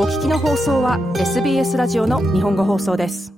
お聞きの放送は SBS ラジオの日本語放送です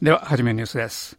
では、はじめニュースです。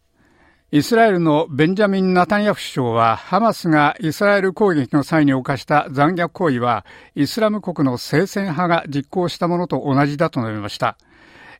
イスラエルのベンジャミン・ナタニヤフ首相は、ハマスがイスラエル攻撃の際に犯した残虐行為は、イスラム国の聖戦派が実行したものと同じだと述べました。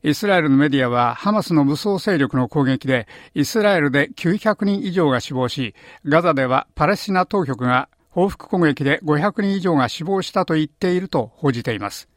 イスラエルのメディアは、ハマスの武装勢力の攻撃で、イスラエルで900人以上が死亡し、ガザではパレスチナ当局が報復攻撃で500人以上が死亡したと言っていると報じています。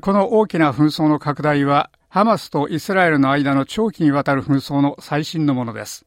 この大きな紛争の拡大は、ハマスとイスラエルの間の長期にわたる紛争の最新のものです。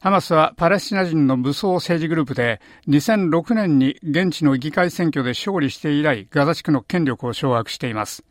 ハマスはパレスチナ人の武装政治グループで2006年に現地の議会選挙で勝利して以来ガザ地区の権力を掌握しています。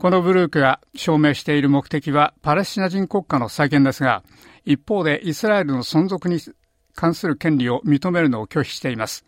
このグループが証明している目的はパレスチナ人国家の再建ですが、一方でイスラエルの存続に関する権利を認めるのを拒否しています。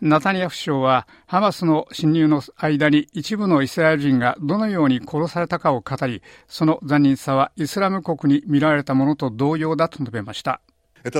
ナタニヤフ首相はハマスの侵入の間に一部のイスラエル人がどのように殺されたかを語り、その残忍さはイスラム国に見られたものと同様だと述べました。The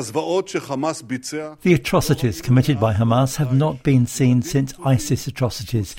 atrocities committed by Hamas have not been seen since ISIS atrocities.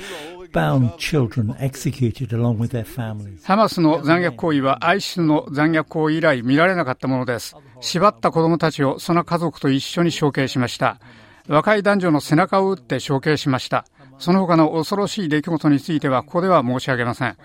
ハマスの残虐行為はアイシスの残虐行為以来見られなかったものです。縛った子供たちをその家族と一緒に処刑しました。若い男女の背中を打って処刑しました。その他の恐ろしい出来事についてはここでは申し上げません。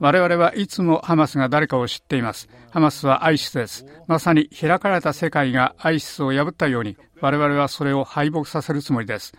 我々はいつもハマスが誰かを知っています。ハマスはアイシスです。まさに開かれた世界がアイシスを破ったように、我々はそれを敗北させるつもりです。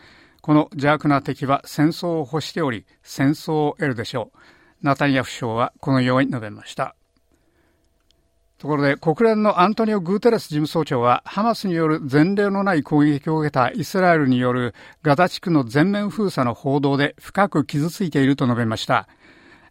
この邪悪な敵は戦争を欲しており、戦争を得るでしょう。ナタニヤフ首相はこのように述べました。ところで国連のアントニオ・グーテレス事務総長はハマスによる前例のない攻撃を受けたイスラエルによるガザ地区の全面封鎖の報道で深く傷ついていると述べました。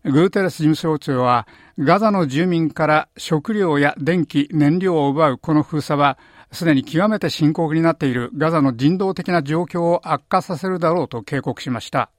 グーテレス事務総長はガザの住民から食料や電気、燃料を奪うこの封鎖はすでに極めて深刻になっているガザの人道的な状況を悪化させるだろうと警告しました。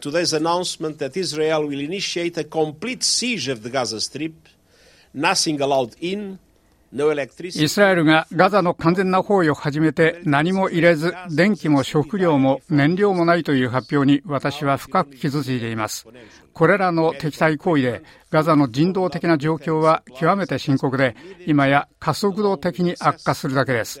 イスラエルがガザの完全な包囲を始めて何も入れず、電気も食料も燃料もないという発表に私は深く傷ついています。これらの敵対行為でガザの人道的な状況は極めて深刻で、今や加速度的に悪化するだけです。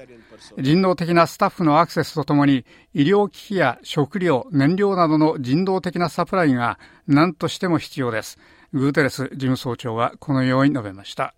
人道的なスタッフのアクセスとともに医療機器や食料、燃料などの人道的なサプライが何としても必要です。グーテレス事務総長はこのように述べました。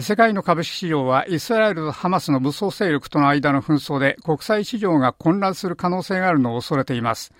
世界の株式市場はイスラエルとハマスの武装勢力との間の紛争で国際市場が混乱する可能性があるのを恐れています。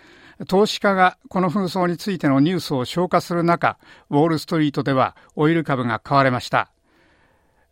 投資家がこの紛争についてのニュースを消化する中、ウォールストリートではオイル株が買われました。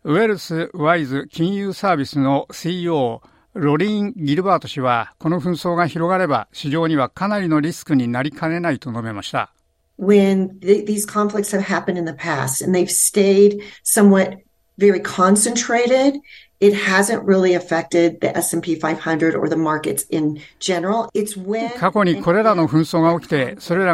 ウェルス・ワイズ金融サービスの CEO ロリーン・ギルバート氏はこの紛争が広がれば市場にはかなりのリスクになりかねないと述べました。when these conflicts have happened in the past and they've stayed somewhat very concentrated, it hasn't really affected the S&P 500 or the markets in general. It's when 過去にこれらの紛争が起きて、それら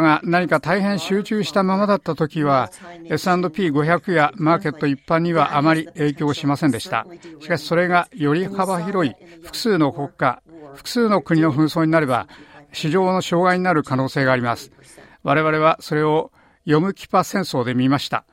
が何か大変集中したままだった時は、S&P500 やマーケット一般にはあまり影響しませんでした。しかしそれがより幅広い複数の国家、複数の国の紛争になれば、市場の障害になる可能性があります。我々はそれを読むキパ戦争で見ました。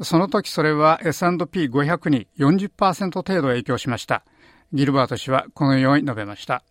その時それは S&P500 に40%程度影響しました。ギルバート氏はこのように述べました。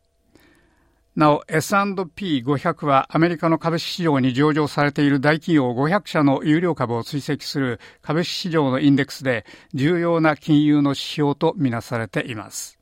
なお S&P500 はアメリカの株式市場に上場されている大企業500社の有料株を追跡する株式市場のインデックスで重要な金融の指標とみなされています。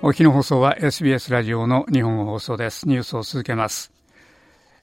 お日の放送は SBS ラジオの日本放送です。ニュースを続けます。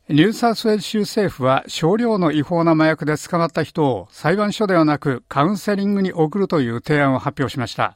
ニューサウスウェル州政府は少量の違法な麻薬で捕まった人を裁判所ではなくカウンセリングに送るという提案を発表しました。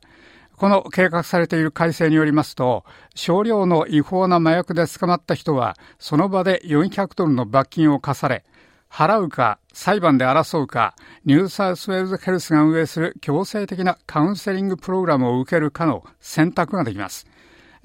この計画されている改正によりますと、少量の違法な麻薬で捕まった人は、その場で400ドルの罰金を課され、払うか裁判で争うかニューサウスウェルズヘルスが運営する強制的なカウンセリングプログラムを受けるかの選択ができます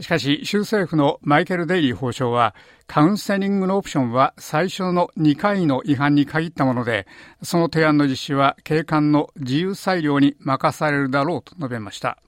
しかし、州政府のマイケル・デイリー法相は、カウンセリングのオプションは最初の2回の違反に限ったもので、その提案の実施は警官の自由裁量に任されるだろうと述べました。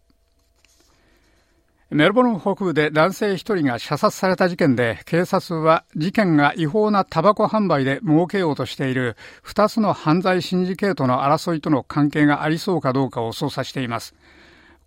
メルボルン北部で男性1人が射殺された事件で、警察は事件が違法なタバコ販売で儲けようとしている2つの犯罪シンジケートの争いとの関係がありそうかどうかを捜査しています。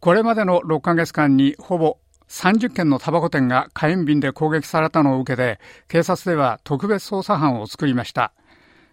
これまでの6ヶ月間にほぼ30件のタバコ店が火炎瓶で攻撃されたのを受けて、警察では特別捜査班を作りました。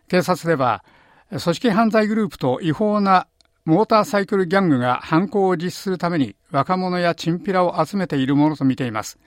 警察では、組織犯罪グループと違法なモーターサイクルギャングが犯行を実施するために若者やチンピラを集めているものと見ています。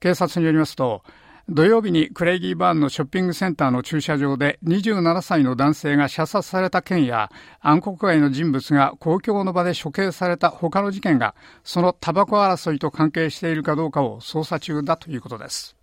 警察によりますと、土曜日にクレイギーバーンのショッピングセンターの駐車場で27歳の男性が射殺された件や暗黒街の人物が公共の場で処刑された他の事件がそのタバコ争いと関係しているかどうかを捜査中だということです。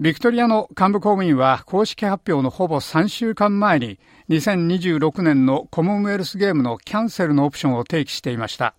ビクトリアの幹部公務員は公式発表のほぼ3週間前に2026年のコモンウェルスゲームのキャンセルのオプションを提起していました。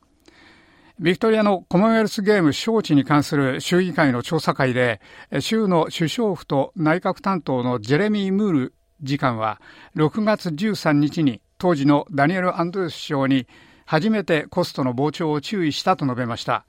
ビクトリアのコモンウェルスゲーム招致に関する州議会の調査会で、州の首相府と内閣担当のジェレミー・ムール次官は、6月13日に当時のダニエル・アンドレス首相に初めてコストの膨張を注意したと述べました。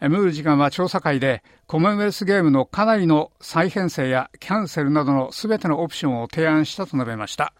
ムール次官は調査会でコモンウェルスゲームのかなりの再編成やキャンセルなどの全てのオプションを提案したと述べました。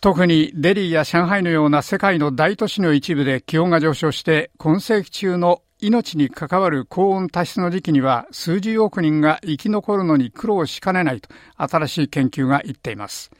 特にデリーや上海のような世界の大都市の一部で気温が上昇して今世紀中の命に関わる高温多湿の時期には数十億人が生き残るのに苦労しかねないと新しい研究が言っています。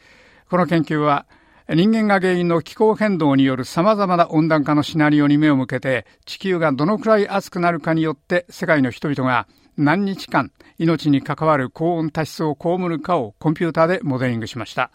この研究は人間が原因の気候変動による様々な温暖化のシナリオに目を向けて地球がどのくらい暑くなるかによって世界の人々が何日間命に関わる高温多湿を被るかをコンピューターでモデリングしました。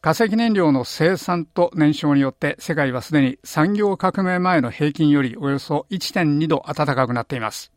化石燃料の生産と燃焼によって世界はすでに産業革命前の平均よりおよそ1.2度暖かくなっています。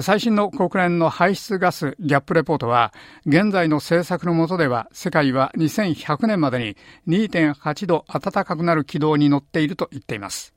最新の国連の排出ガスギャップレポートは、現在の政策の下では世界は2100年までに2.8度暖かくなる軌道に乗っていると言っています。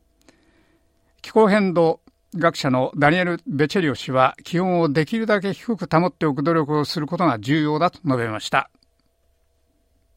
気候変動学者のダニエル・ベチェリオ氏は気温をできるだけ低く保っておく努力をすることが重要だと述べました。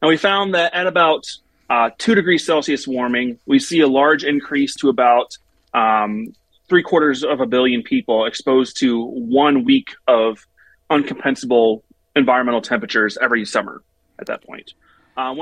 We found that at about uh, two degrees Celsius warming, we see a large increase to about um, three quarters of a billion people exposed to one week of uncompensable environmental temperatures every summer at that point.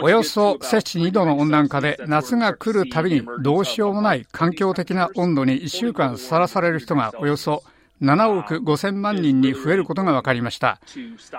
およそ摂氏2度の温暖化で夏が来るたびにどうしようもない環境的な温度に1週間さらされる人がおよそ7億5000万人に増えることが分かりました。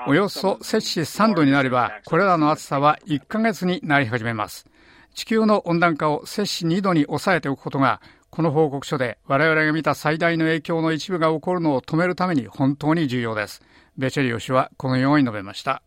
およそ摂氏3度になれば、これらの暑さは1ヶ月になり始めます。地球の温暖化を摂氏2度に抑えておくことが、この報告書で我々が見た最大の影響の一部が起こるのを止めるために本当に重要です。ベチェリオ氏はこのように述べました。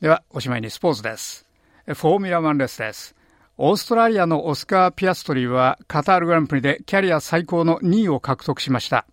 では、おしまいにスポーツです。フォーミュラ1レースです。オーストラリアのオスカー・ピアストリーはカタールグランプリでキャリア最高の2位を獲得しました。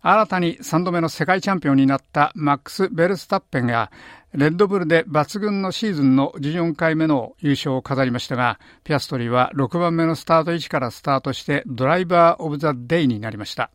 新たに3度目の世界チャンピオンになったマックス・ベルスタッペンがレッドブルで抜群のシーズンの14回目の優勝を飾りましたが、ピアストリーは6番目のスタート位置からスタートしてドライバー・オブ・ザ・デイになりました。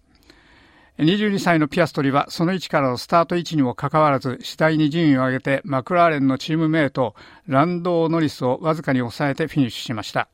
22歳のピアストリはその位置からのスタート位置にもかかわらず次第に順位を上げてマクラーレンのチームメイトランドー・ノリスをわずかに抑えてフィニッシュしました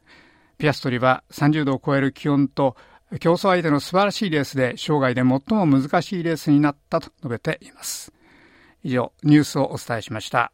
ピアストリは30度を超える気温と競争相手の素晴らしいレースで生涯で最も難しいレースになったと述べています以上ニュースをお伝えしました。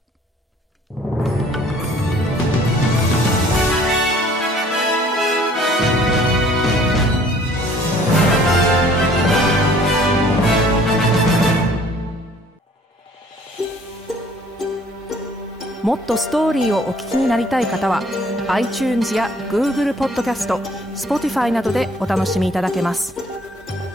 もっとストーリーをお聞きになりたい方は iTunes や Google ポッドキャスト Spotify などでお楽しみいただけます。